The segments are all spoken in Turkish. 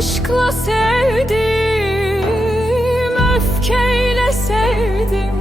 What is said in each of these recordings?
aşkla sevdim Öfkeyle sevdim.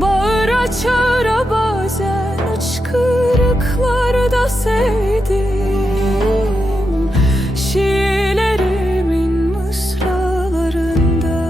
Bağıra çağıra bazen Hıçkırıklarda sevdim. Şiirlerimin mısralarında.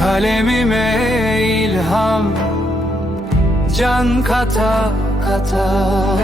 Kalemime ilham Can kata kata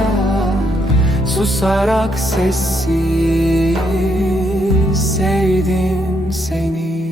Susarak sessiz Sevdim seni